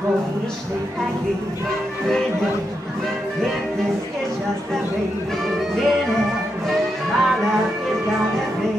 go to sleep and keep dreaming. If this is just the beginning, my love is gonna be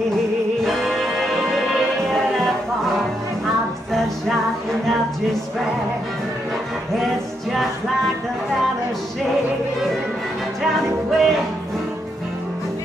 beautiful. I'm sunshine enough to spread. It's just like the fellowship. Tell me quick,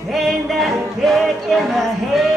ain't that a kick in the head?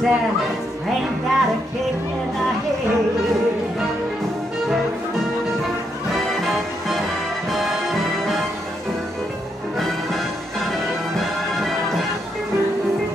Said, ain't got a kick in the head?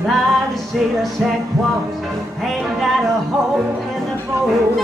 Like the sailor said, quote, ain't that a hole in the boat?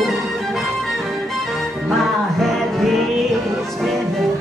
My head is spinning,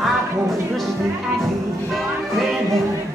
I go to sleep keep grinning.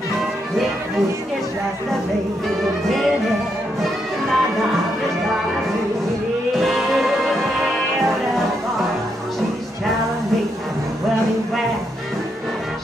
If this just the beginning,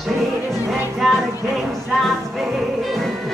She just picked out a king size bed.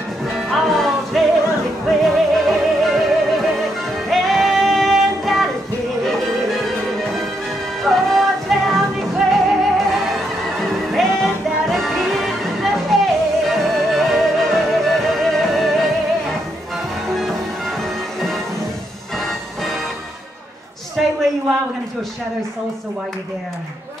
Where you are. We're going to do a shadow salsa while you're there.